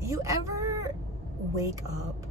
you ever wake up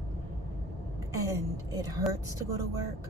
and it hurts to go to work?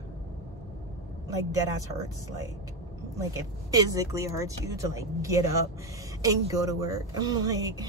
Like dead ass hurts, like like it physically hurts you to like get up and go to work. I'm like,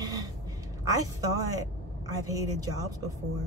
I thought I've hated jobs before.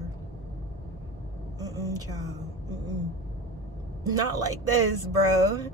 Mm-mm, child. Mm-mm. Not like this, bro.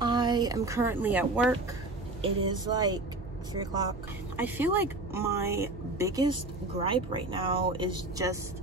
I am currently at work. It is like three o'clock. I feel like my biggest gripe right now is just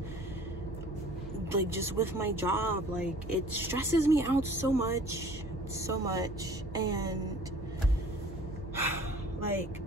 like just with my job. Like it stresses me out so much, so much. And like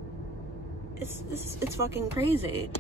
it's it's, it's fucking crazy.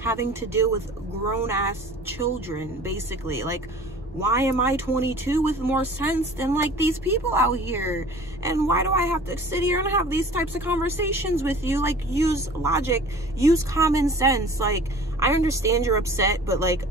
Having to deal with grown ass children basically. Like why am I 22 with more sense than like these people out here? And why do I have to sit here and have these types of conversations with you? Like use logic, use common sense. Like I understand you're upset, but like,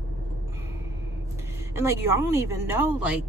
and like y'all don't even know like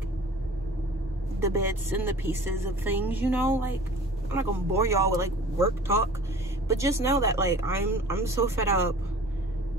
the bits and the pieces of things, you know? Like I'm not gonna bore y'all with like work talk, but just know that like I'm I'm so fed up.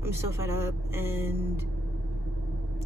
I'm so fed up and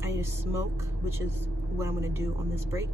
I just smoke, which is what I'm gonna do on this break.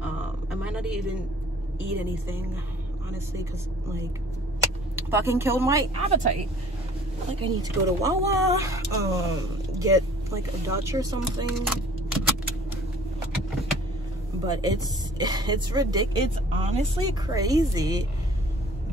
Um, I might not even eat anything, honestly, because like fucking killed my appetite. Like I need to go to Wawa, um, get like a Dutch or something. But it's it's ridiculous. It's honestly crazy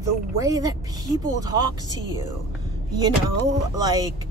the way that people talk to you. You know, like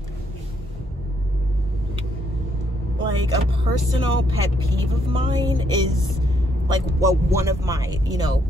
like a personal pet peeve of mine is like what one of my you know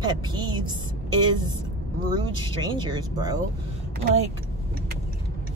pet peeves is rude strangers bro. Like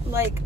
like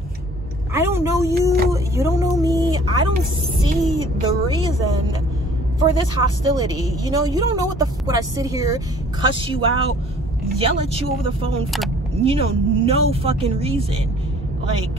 i don't know you you don't know me i don't see the reason for this hostility. You know you don't know what the what i sit here cuss you out yell at you over the phone for you know no fucking reason. Like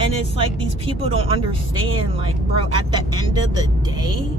and it's like these people don't understand like bro at the end of the day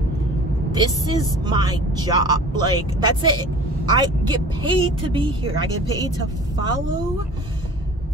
this is my job. Like that's it. I get paid to be here. I get paid to follow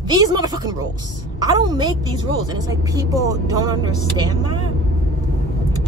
these motherfucking rules. I don't make these rules. And it's like people don't understand that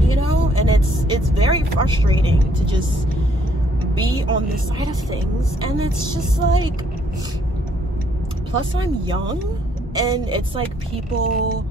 you know? And it's it's very frustrating to just be on this side of things. And it's just like plus i'm young and it's like people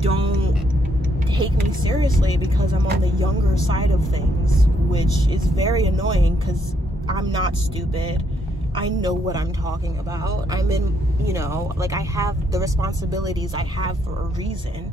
don't take me seriously because I'm on the younger side of things, which is very annoying because I'm not stupid. I know what I'm talking about. I'm in, you know, like I have the responsibilities I have for a reason.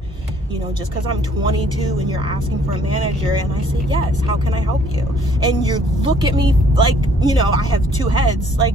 You know, just because I'm 22 and you're asking for a manager and I say, yes, how can I help you? And you look at me like, you know, I have two heads. Like,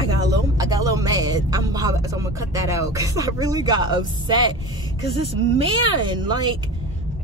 I got a little, I got a little mad. I'm so I'm gonna cut that out because I really got upset. Cause this man, like,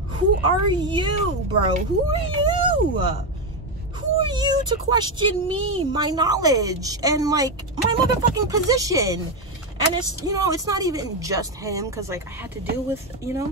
who are you, bro? Who are you? Who are you to question me, my knowledge, and like my motherfucking position? And it's, you know, it's not even just him, because like I had to deal with, you know,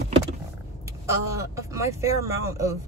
uh, my fair amount of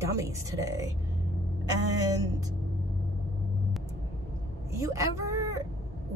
dummies today. And you ever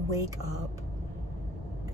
wake up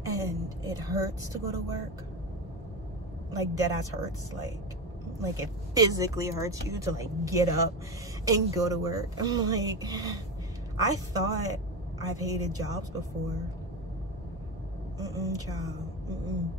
and it hurts to go to work? Like dead ass hurts, like like it physically hurts you to like get up and go to work. I'm like, I thought I've hated jobs before. Mm-mm, child. Mm-mm.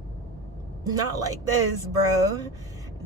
Not like this, bro.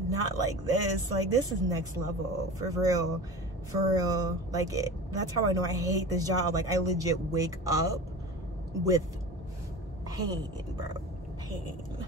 Not like this. Like this is next level for real for real like it that's how i know i hate this job like i legit wake up with pain bro. Pain.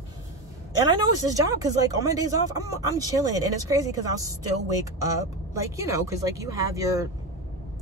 And i know it's his job because like on my days off i'm i'm chilling. And it's crazy because i'll still wake up like you know because like you have your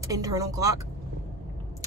internal clock.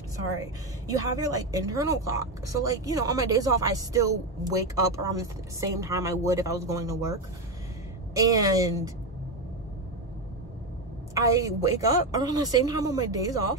Sorry. You have your like internal clock. So like you know on my days off i still wake up around the same time i would if i was going to work. And I wake up around the same time on my days off,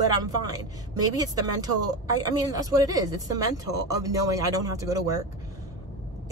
but I'm fine. Maybe it's the mental, I, I mean, that's what it is. It's the mental of knowing I don't have to go to work.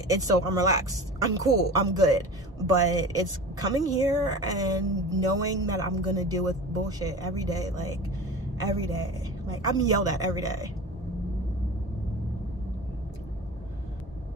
It's so I'm relaxed. I'm cool. I'm good. But it's coming here and knowing that I'm gonna deal with bullshit every day. Like, every day. Like, I'm yelled at every day.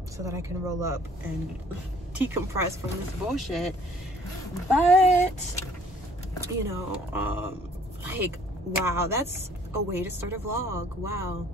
So that I can roll up and decompress from this bullshit. But you know, um, like, wow, that's a way to start a vlog. Wow.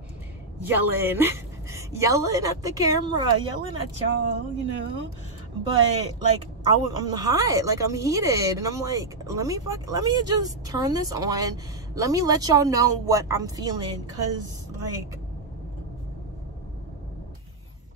Yelling, yelling at the camera, yelling at y'all, you know? But like, I w I'm hot, like I'm heated and I'm like, let me fuck, let me just turn this on. Let me let y'all know what I'm feeling. Cause like,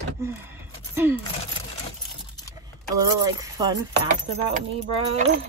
a little like fun fact about me, bro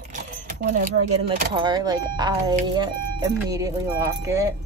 whenever I get in the car, like I immediately lock it,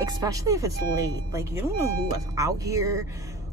especially if it's late. Like you don't know who's out here,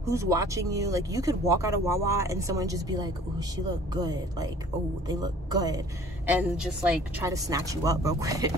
who's watching you. Like you could walk out of Wawa and someone just be like, oh, she look good. Like, oh, they look good. And just like try to snatch you up real quick.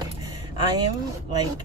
I am like,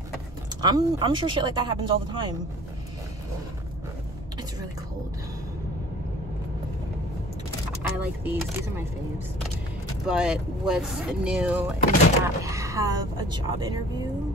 I'm, I'm sure shit like that happens all the time. It's really cold. I like these. These are my faves but what's new is that I have a job interview.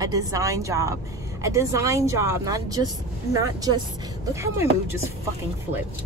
A design job. A design job not just not just look how my mood just fucking flipped.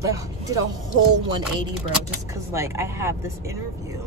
But did a whole 180 bro just because like i have this interview.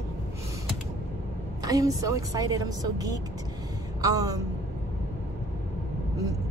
I am so excited. I'm so geeked. Um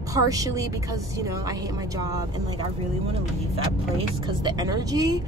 partially because you know i hate my job and like i really want to leave that place because the energy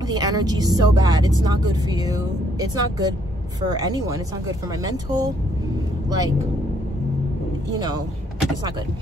the energy so bad. It's not good for you. It's not good for anyone. It's not good for my mental. Like, you know, it's not good.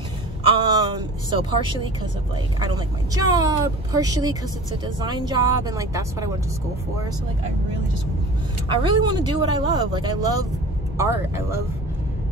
Um, so partially because of like, I don't like my job, partially because it's a design job and like, that's what I went to school for. So like, I really just, I really want to do what I love. Like, I love art. I love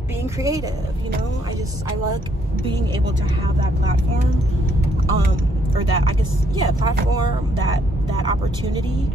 being creative, you know? I just, I love being able to have that platform, um, or that, I guess, yeah, platform that that opportunity.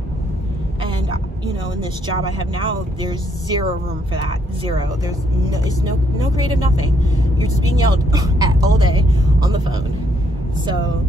And you know in this job i have now there's zero room for that. Zero. There's no it's no no creative nothing. You're just being yelled at all day on the phone. So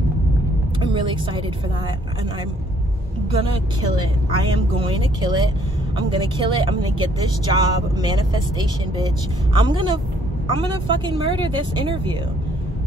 i'm really excited for that and i'm gonna kill it. I am going to kill it. I'm gonna kill it. I'm gonna get this job. Manifestation bitch. I'm gonna i'm gonna fucking murder this interview.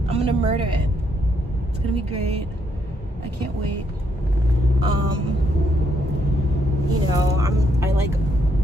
I'm gonna murder it. It's gonna be great. I can't wait um, you know, I'm, I like,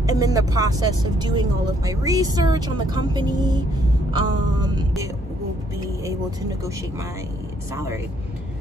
am in the process of doing all of my research on the company. Um, it will be able to negotiate my salary.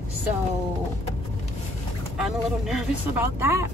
So I'm a little nervous about that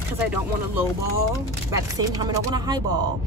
because I don't want to lowball, but at the same time, I don't want to highball.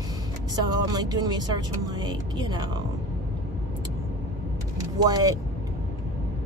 So I'm like doing research on like, you know, what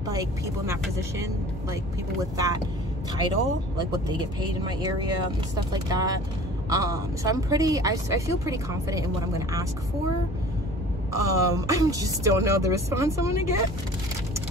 like people in that position, like people with that title, like what they get paid in my area and stuff like that. Um, so I'm pretty, I, I feel pretty confident in what I'm gonna ask for. Um, I just don't know the response I'm gonna get.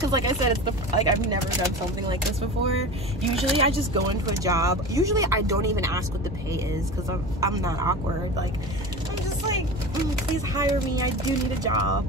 Cause like I said, it's the, like I've never done something like this before. Usually I just go into a job. Usually I don't even ask what the pay is cause I'm, I'm not awkward. Like, I'm just like, mm, please hire me. I do need a job.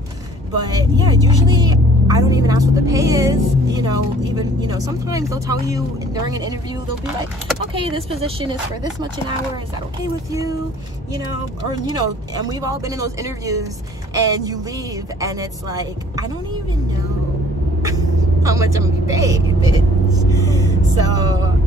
But yeah, usually I don't even ask what the pay is. You know, even, you know, sometimes they'll tell you during an interview, they'll be like, okay, this position is for this much an hour. Is that okay with you? You know, or, you know, and we've all been in those interviews and you leave and it's like, I don't even know how much I'm gonna be paid, bitch. So,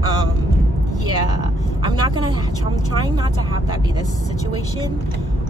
um, yeah, I'm not gonna, I'm trying not to have that be this situation.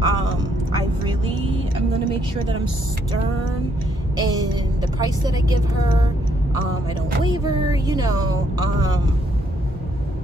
Um, I really, I'm gonna make sure that I'm stern in the price that I give her. Um, I don't waver, you know. Um,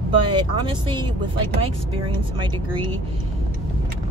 but honestly, with like my experience and my degree,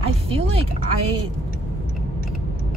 I feel like I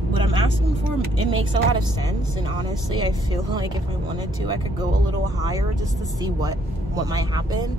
what I'm asking for, it makes a lot of sense. And honestly, I feel like if I wanted to, I could go a little higher just to see what what might happen.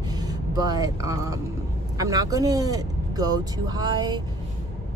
But um, I'm not gonna go too high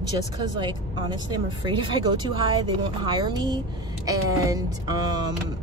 just because like honestly i'm afraid if i go too high they won't hire me and um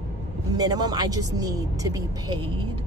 minimum i just need to be paid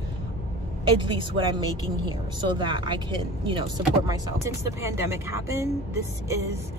at least what I'm making here so that I can, you know, support myself. Since the pandemic happened, this is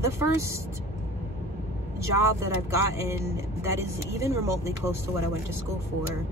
the first job that I've gotten that is even remotely close to what I went to school for.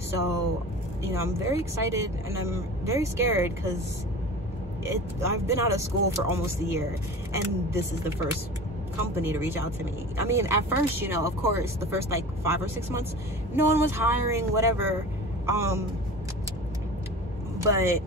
So, you know, I'm very excited and I'm very scared because it I've been out of school for almost a year and this is the first company to reach out to me. I mean, at first, you know, of course, the first like five or six months, no one was hiring, whatever. Um, but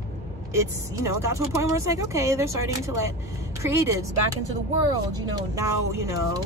it's, you know, it got to a point where it's like, okay, they're starting to let creatives back into the world, you know, now, you know,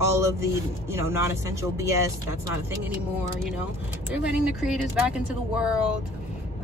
all of the, you know, non-essential BS, that's not a thing anymore, you know. They're letting the creatives back into the world.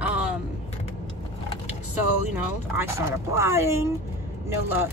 Um, so, you know, I start applying, no luck.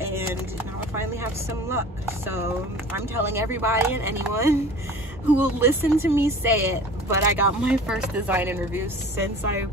And finally have some luck. So I'm telling everybody and anyone who will listen to me say it, but I got my first design interview since I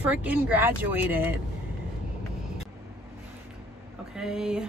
freaking graduated. Okay,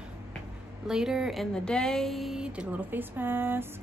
later in the day, did a little face mask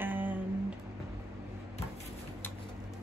and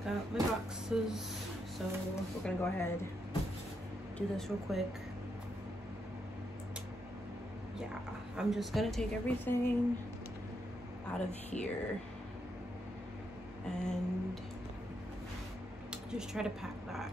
got my boxes. So we're gonna go ahead, do this real quick. Yeah, I'm just gonna take everything out of here and just try to pack that.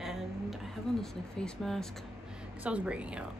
And I have on this like face mask because I was breaking out.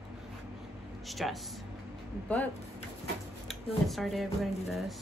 Stress. But we'll get started. We're gonna do this.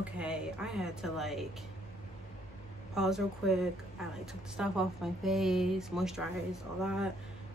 Okay i had to like pause real quick. I like took the stuff off my face moisturized all that.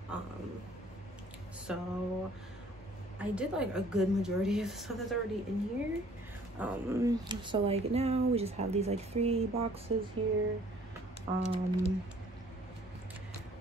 Um so i did like a good majority of the stuff that's already in here. Um so like now we just have these like three boxes here. Um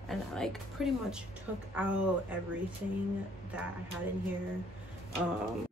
and i like pretty much took out everything that i had in here. Um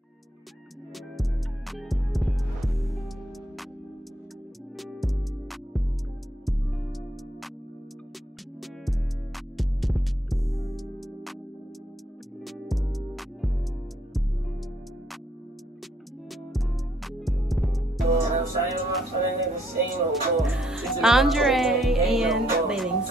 lingerie and bathing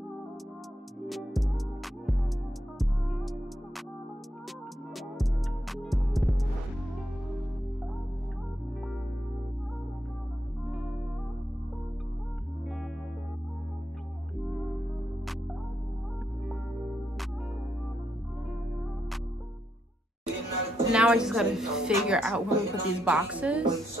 now I just gotta figure out where to put these boxes.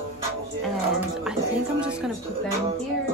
And I think I'm just gonna put them here.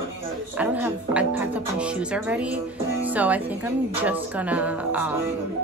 I don't have I packed up my shoes already so I think I'm just gonna um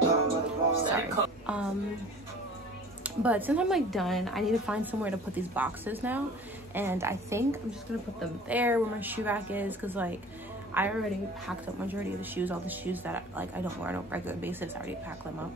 sorry um but since I'm like done I need to find somewhere to put these boxes now. And I think I'm just gonna put them there where my shoe rack is because like I already packed up majority of the shoes all the shoes that like I don't wear on a regular basis I already packed them up.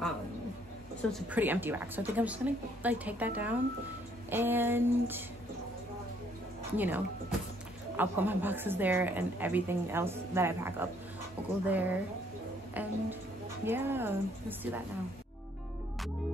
Um so it's a pretty empty rack. So i think i'm just gonna like take that down and you know i'll put my boxes there and everything else that i pack up will go there. And yeah let's do that now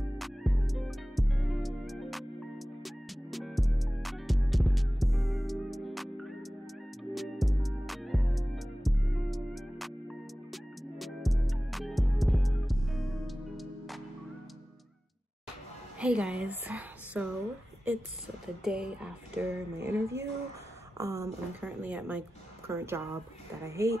Guys, so it's the day after my interview. Um, I'm currently at my current job that I hate.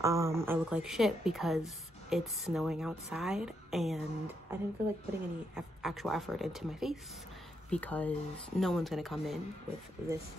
Um, I look like shit because it's snowing outside and I didn't feel like putting any actual effort into my face because no one's gonna come in with this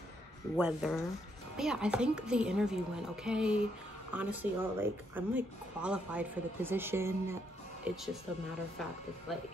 weather. But yeah, I think the interview went okay. Honestly, y'all, like, I'm like qualified for the position. It's just a matter of fact of like,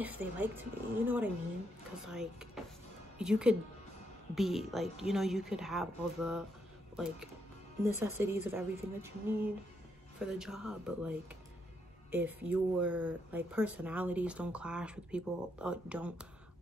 if they liked me, you know what I mean? Because like you could be like, you know, you could have all the like necessities of everything that you need for the job, but like if your like personalities don't clash with people, uh, don't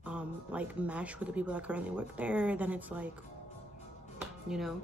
um like mesh with the people that currently work there, then it's like, you know.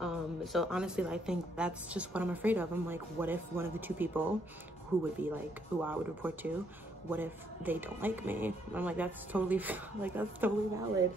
Um, so honestly, I think that's just what I'm afraid of. I'm like, what if one of the two people who would be like who I would report to what if they don't like me? I'm like, that's totally, like, that's totally valid.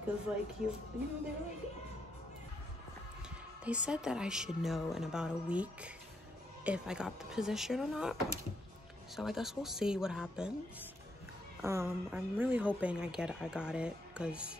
Because, like, you, you know, they're like, they said that I should know in about a week if I got the position or not. So I guess we'll see what happens. Um, I'm really hoping I get I got it because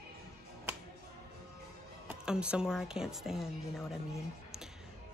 I'm somewhere I can't stand, you know what I mean?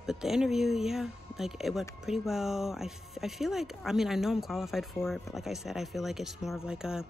but the interview yeah like it went pretty well. I, I feel like i mean i know i'm qualified for it but like i said i feel like it's more of like a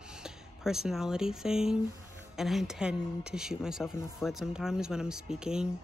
personality thing and i tend to shoot myself in the foot sometimes when i'm speaking.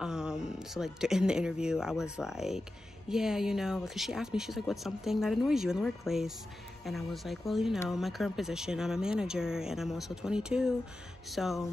Um so like in the interview i was like yeah you know because she asked me she's like what's something that annoys you in the workplace? And i was like well you know my current position i'm a manager and i'm also 22 so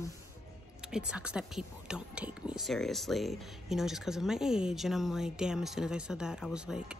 it sucks that people don't take me seriously, you know, just because of my age. And I'm like, damn, as soon as I said that, I was like,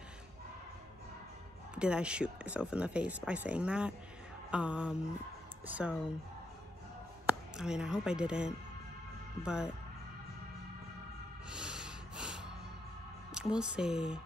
did I shoot myself in the face by saying that? Um, so, I mean, I hope I didn't, but we'll see,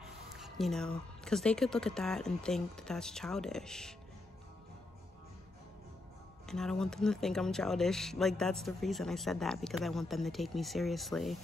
you know, because they could look at that and think that that's childish and I don't want them to think I'm childish. Like, that's the reason I said that because I want them to take me seriously.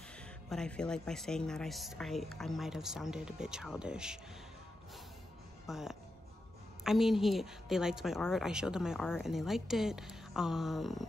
But I feel like by saying that, I, I, I might have sounded a bit childish. But I mean, he they liked my art. I showed them my art and they liked it. Um,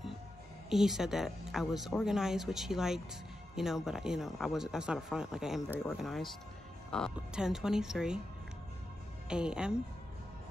he said that I was organized, which he liked, you know, but you know, I was that's not a front. Like I am very organized. Uh, 10:23 a.m.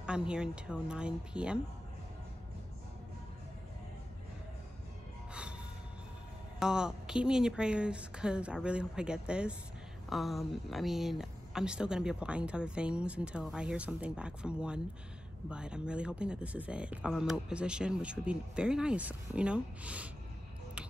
I'm here until 9 p.m. Y'all keep me in your prayers because I really hope I get this. Um, I mean, I'm still going to be applying to other things until I hear something back from one. But I'm really hoping that this is it. A remote position, which would be very nice, you know?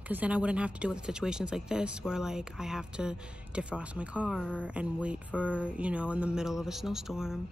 Because then I wouldn't have to deal with situations like this where, like, I have to defrost my car and wait for, you know, in the middle of a snowstorm,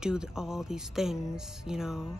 do all these things, you know?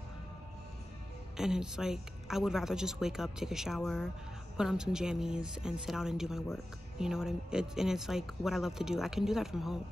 And it's like, I would rather just wake up, take a shower, put on some jammies and sit out and do my work. You know what i mean it's and it's like what i love to do. I can do that from home.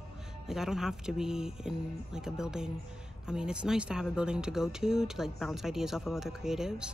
Like i don't have to be in like a building. I mean it's nice to have a building to go to to like bounce ideas off of other creatives.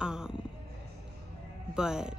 Um but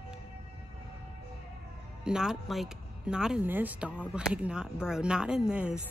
not like not in this dog. Like not bro not in this.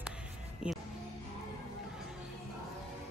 You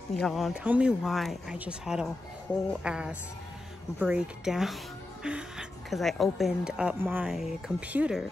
know? Y'all tell me why i just had a whole ass breakdown because I opened up my computer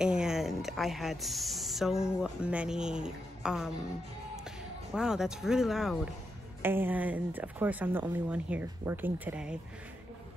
and I had so many, um, wow, that's really loud. And of course, I'm the only one here working today.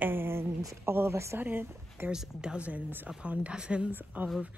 And all of a sudden, there's dozens upon dozens of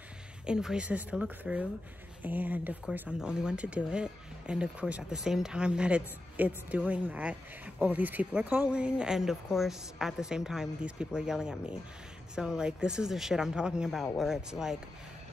invoices to look through and of course i'm the only one to do it. And of course at the same time that it's it's doing that all these people are calling. And of course at the same time these people are yelling at me. So like this is the shit i'm talking about where it's like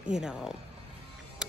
you know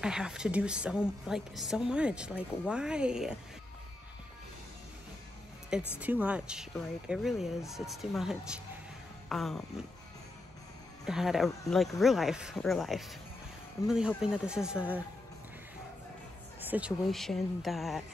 i have to do so like so much. Like why? It's too much. Like it really is. It's too much. Um had a like real life real life. I'm really hoping that this is a situation that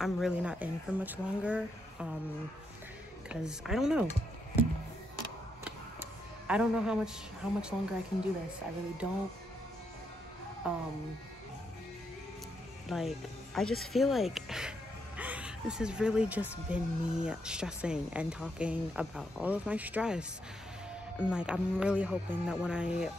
I'm really not in for much longer. Um, cause I don't know. I don't know how much how much longer I can do this. I really don't. Um, like I just feel like this has really just been me stressing and talking about all of my stress. And like, I'm really hoping that when I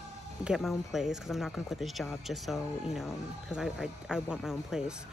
get my own place, because I'm not gonna quit this job just so, you know, because I, I, I want my own place.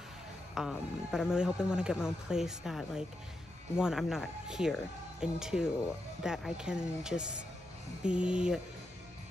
Um, but I'm really hoping when I get my own place that like, one, I'm not here, and two, that I can just be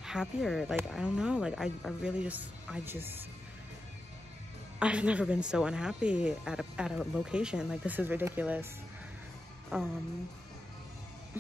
happier. Like, I don't know, like, I, I really just, I just, I've never been so unhappy at a, at a location. Like, this is ridiculous. Um,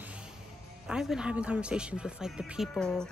I've been having conversations with like the people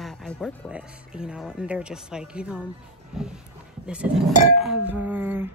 that I work with, you know, and they're just like, you know, this isn't forever.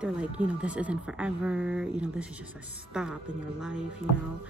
They're like, you know, this isn't forever. You know, this is just a stop in your life, you know,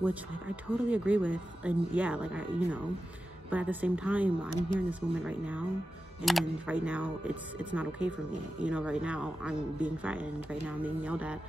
which like I totally agree with. And yeah, like I, you know, but at the same time, I'm here in this moment right now. And right now, it's it's not okay for me. You know, right now I'm being threatened. Right now I'm being yelled at.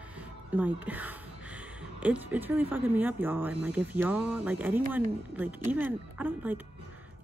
Like, it's it's really fucking me up, y'all. And like, if y'all like anyone, like even I don't like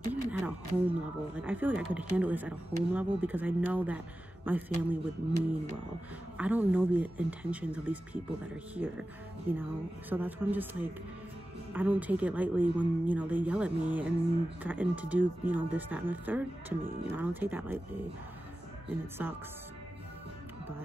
even at a home level. Like, I feel like I could handle this at a home level because I know that my family would mean well. I don't know the intentions of these people that are here, you know? So that's why I'm just like, I don't take it lightly when, you know, they yell at me and threaten to do, you know, this, that, and the third to me. You know, I don't take that lightly. And it sucks. But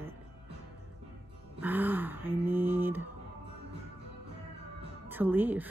uh, I need to leave.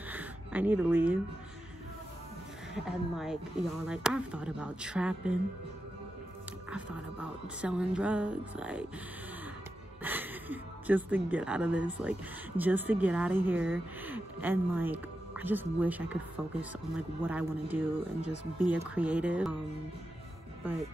I need to leave. And like, y'all, like, I've thought about trapping. I've thought about selling drugs, like, just to get out of this, like, just to get out of here. And like, I just wish I could focus on like what I want to do and just be a creative. Um, but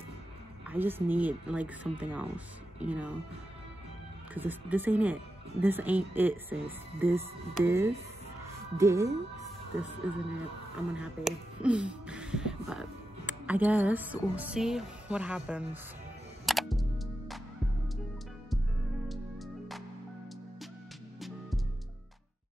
I just need like something else, you know, because this this ain't it. This ain't it, sis. This this this this isn't it. I'm unhappy. but I guess we'll see what happens.